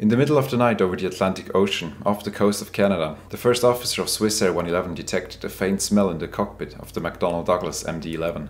In the middle of the night over the Atlantic Ocean, off the coast of Canada, the first officer of Swissair 111 detected a faint smell in the cockpit of the McDonnell Douglas MD 11.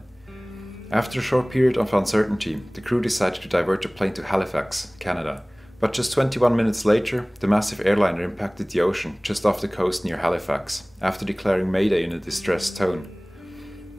After a short period of uncertainty, the crew decided to divert the plane to Halifax, Canada. But just 21 minutes later, the massive airliner impacted the ocean just off the coast near Halifax, after declaring Mayday in a distressed tone.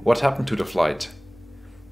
What happened to the flight?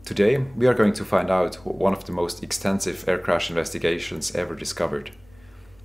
Today, we are going to find out one of the most extensive air crash investigations ever discovered.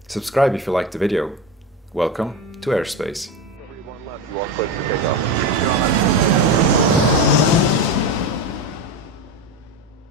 Subscribe if you liked the video. Welcome to Airspace.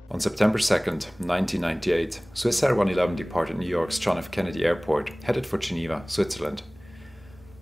On September 2nd, 1998, Swissair 111 departed New York's John F. Kennedy Airport, headed for Geneva, Switzerland.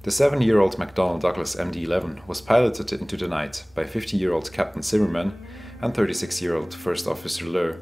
The seven year old McDonnell Douglas MD 11 was piloted into the night by 50 year old Captain Zimmermann and 36 year old First Officer Löw.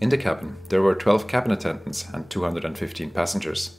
In the cabin, there were 12 cabin attendants and 215 passengers.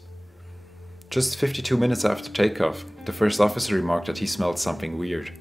Just 52 minutes after takeoff, the first officer remarked that he smelled something weird.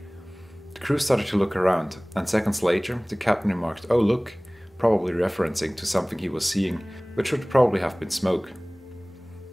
The crew started to look around, and seconds later, the captain remarked, Oh, look, probably referencing to something he was seeing, which would probably have been smoke.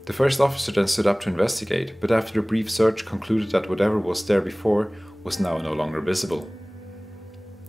The first officer then stood up to investigate, but after a brief search concluded that whatever was there before was now no longer visible.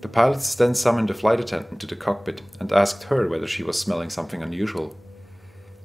The pilots then summoned a flight attendant to the cockpit and asked her whether she was smelling something unusual.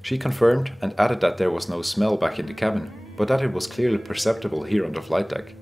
She confirmed and added that there was no smell back in the cabin, but that it was clearly perceptible here on the flight deck.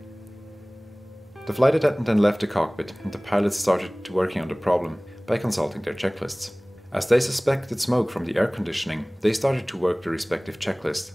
The flight attendant then left the cockpit and the pilots started working on the problem, by consulting their checklists. As they suspected smoke from the air conditioning, they started to work the respective checklist.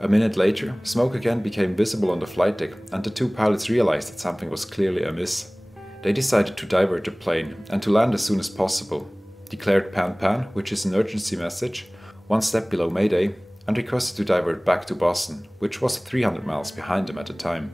A minute later, smoke again became visible on the flight deck, and the two pilots realized that something was clearly amiss. They decided to divert the plane and to land as soon as possible, declared Pan Pan, which is an urgency message, one step below Mayday, and requested to divert back to Boston, which was 300 miles behind them at the time.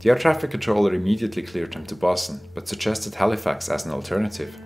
The air traffic controller immediately cleared them to Boston, but suggested Halifax as an alternative,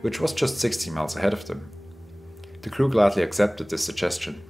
which was just 60 miles ahead of them. The crew gladly accepted this suggestion.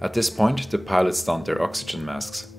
At this point, the pilots donned their oxygen masks,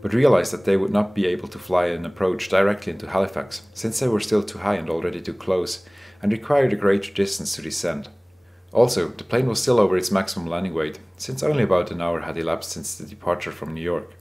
but realized that they would not be able to fly an approach directly into Halifax, since they were still too high and already too close, and required a greater distance to descend. Also, the plane was still over its maximum landing weight, since only about an hour had elapsed since the departure from New York.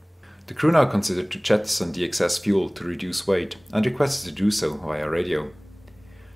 The crew now considered to jettison the excess fuel to reduce weight and requested to do so via radio.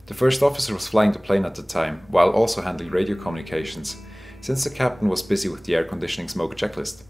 The first officer was flying the plane at the time, while also handling radio communications, since the captain was busy with the air conditioning smoke checklist.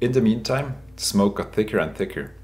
In the meantime, the smoke got thicker and thicker.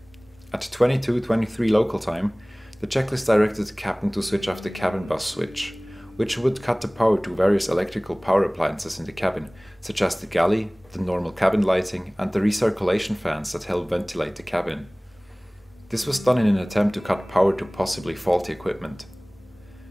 At 22.23 local time, the checklist directed the captain to switch off the cabin bus switch, which would cut the power to various electrical power appliances in the cabin, such as the galley, the normal cabin lighting, and the recirculation fans that help ventilate the cabin. This was done in an attempt to cut power to possibly faulty equipment.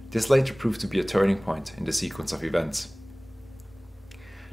This later proved to be a turning point in the sequence of events.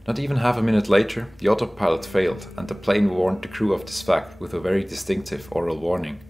Not even half a minute later, the autopilot failed, and the plane warned the crew of this fact with a very distinctive aural warning.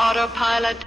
Autopilot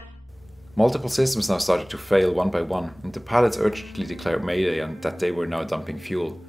Multiple systems now started to fail one by one, and the pilots urgently declared Mayday and that they were now dumping fuel.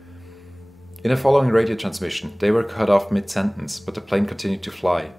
In a following radio transmission, they were cut off mid sentence, but the plane continued to fly.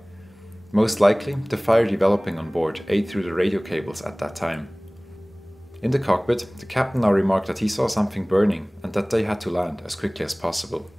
Most likely, the fire developing on board ate through the radio cables at that time. In the cockpit, the captain now remarked that he saw something burning and that they had to land as quickly as possible.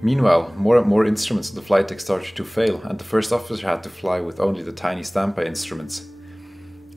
Meanwhile, more and more instruments on the flight deck started to fail, and the first officer had to fly with only the tiny standby instruments,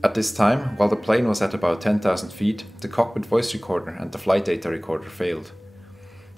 at this time, while the plane was at about 10,000 feet, the cockpit voice recorder and the flight data recorder failed.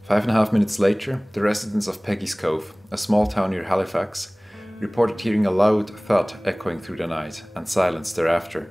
Five and a half minutes later, the residents of Peggy's Cove, a small town near Halifax, reported hearing a loud thud echoing through the night and silence thereafter.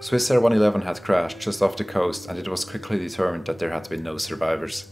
Swissair 111 had crashed just off the coast and it was quickly determined that there had been no survivors.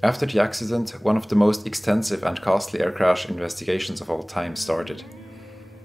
After the accident, one of the most extensive and costly air crash investigations of all time started.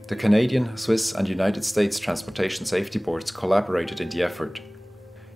The Canadian, Swiss, and United States Transportation Safety Boards collaborated in the effort.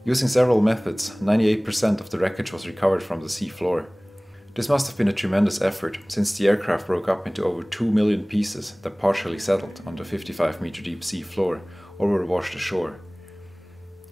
Using several methods, 98% of the wreckage was recovered from the sea floor. This must have been a tremendous effort, since the aircraft broke up into over 2 million pieces that partially settled on the 55 meter deep sea floor or were washed ashore.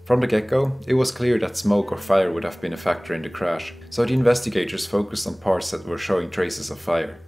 From the get go, it was clear that smoke or fire would have been a factor in the crash, so the investigators focused on parts that were showing traces of fire.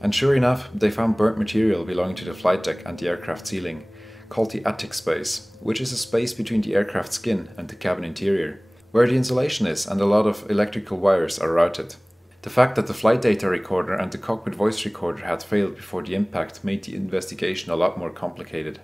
And sure enough, they found burnt material belonging to the flight deck and the aircraft ceiling, called the attic space, which is a space between the aircraft skin and the cabin interior, where the insulation is and a lot of electrical wires are routed. The fact that the flight data recorder and the cockpit voice recorder had failed before the impact made the investigation a lot more complicated.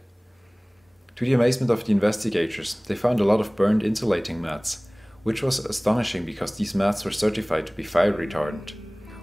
To the amazement of the investigators, they found a lot of burned insulating mats, which was astonishing because these mats were certified to be fire retardant.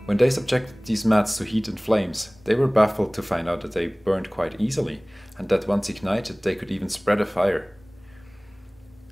When they subjected these mats to heat and flames, they were baffled to find out that they burned quite easily and that once ignited they could even spread a fire.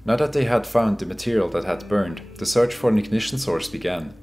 Now that they had found the material that had burned, the search for an ignition source began.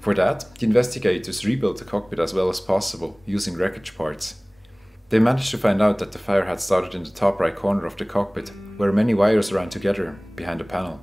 For that, the investigators rebuilt the cockpit as well as possible, using wreckage parts. They managed to find out that the fire had started in the top right corner of the cockpit, where many wires ran together behind a panel.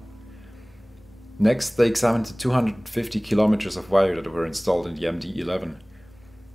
Next, they examined the 250 kilometers of wire that were installed in the MD-11.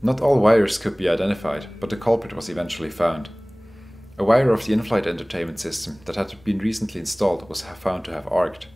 Not all wires could be identified, but the culprit was eventually found. A wire of the in-flight entertainment system that had been recently installed was found to have arced.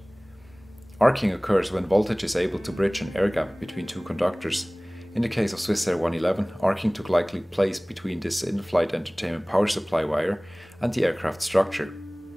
Arcing occurs when voltage is able to bridge an air gap between two conductors. In the case of Swissair 111, arcing took likely place between this in-flight entertainment power supply wire and the aircraft structure.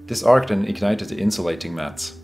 This arc then ignited the insulating mats.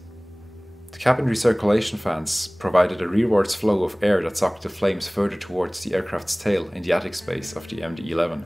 The cabin recirculation fans provided a rearwards flow of air that sucked the flames further towards the aircraft's tail in the attic space of the MD-11.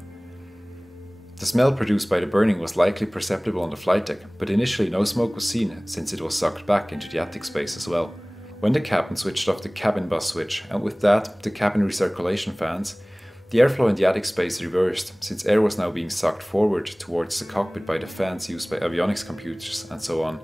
The smell produced by the burning was likely perceptible on the flight deck, but initially no smoke was seen since it was sucked back into the attic space as well. When the captain switched off the cabin bus switch, and with that the cabin recirculation fans, the airflow in the attic space reversed, since air was now being sucked forward towards the cockpit by the fans used by avionics computers and so on.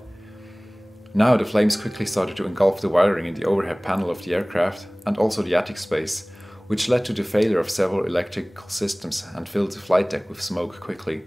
Now the flames quickly started to engulf the wiring in the overhead panel of the aircraft and also the attic space, which led to the failure of several electrical systems and filled the flight deck with smoke quickly.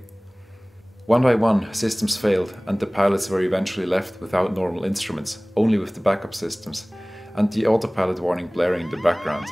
One by one, systems failed and the pilots were eventually left without normal instruments, only with the backup systems, and the autopilot warning blaring in the background.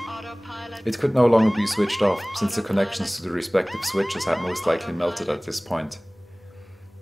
It could no longer be switched off, since the connections to the respective switches had most likely melted at this point.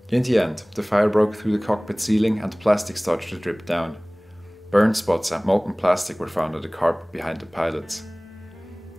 In the end, the fire broke through the cockpit ceiling and plastic started to drip down. Burn spots and molten plastic were found on the carpet behind the pilots.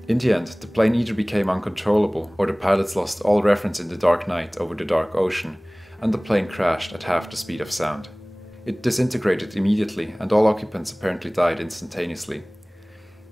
In the end, the plane either became uncontrollable or the pilots lost all reference in the dark night over the dark ocean, and the plane crashed at half the speed of sound. It disintegrated immediately, and all occupants apparently died instantaneously.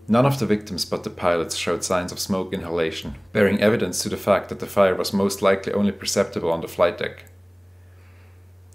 None of the victims but the pilots showed signs of smoke inhalation, bearing evidence to the fact that the fire was most likely only perceptible on the flight deck.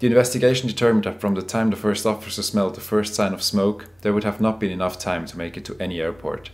The investigation determined that from the time the first officer smelled the first sign of smoke, there would have not been enough time to make it to any airport.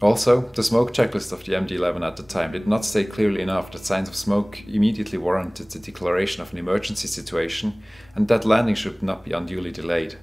Also, the smoke checklist of the MD-11 at the time did not state clearly enough that signs of smoke immediately warranted the declaration of an emergency situation and that landing should not be unduly delayed.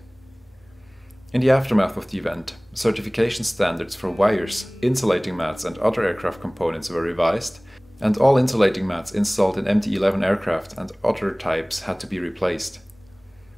In the aftermath of the event, certification standards for wires, insulating mats and other aircraft components were revised and all insulating mats installed in MD-11 aircraft and other types had to be replaced.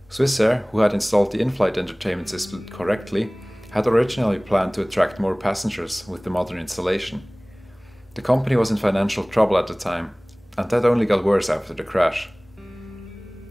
Swissair, who had installed the in-flight entertainment system correctly, had originally planned to attract more passengers with the modern installation. The company was in financial trouble at the time, and that only got worse after the crash.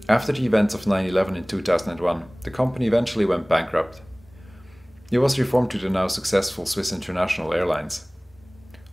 After the events of 9-11 in 2001, the company eventually went bankrupt. It was reformed to the now successful Swiss International Airlines.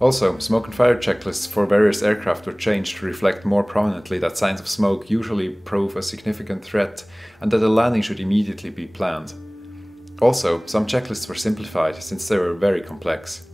Also, smoke and fire checklists for various aircraft were changed to reflect more prominently that signs of smoke usually prove a significant threat and that a landing should immediately be planned. Also, some checklists were simplified since they were very complex.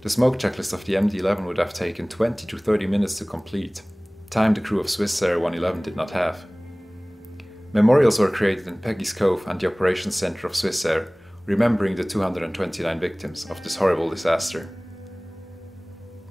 The smoke checklist of the MD-11 would have taken 20 to 30 minutes to complete, time the crew of Swissair 111 did not have. Memorials were created in Peggy's Cove and the operations center of Swissair, remembering the 229 victims of this horrible disaster.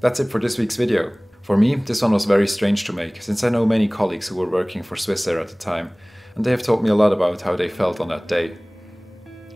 That's it for this week's video. For me, this one was very strange to make, since I know many colleagues who were working for Swissair at the time, and they have told me a lot about how they felt on that day.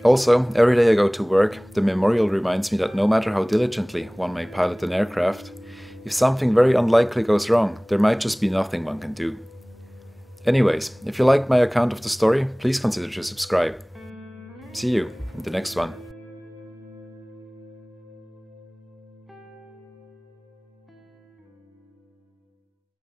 Also, every day I go to work, the memorial reminds me that no matter how diligently one may pilot an aircraft, if something very unlikely goes wrong, there might just be nothing one can do. Anyways, if you liked my account of the story, please consider to subscribe. See you in the next one.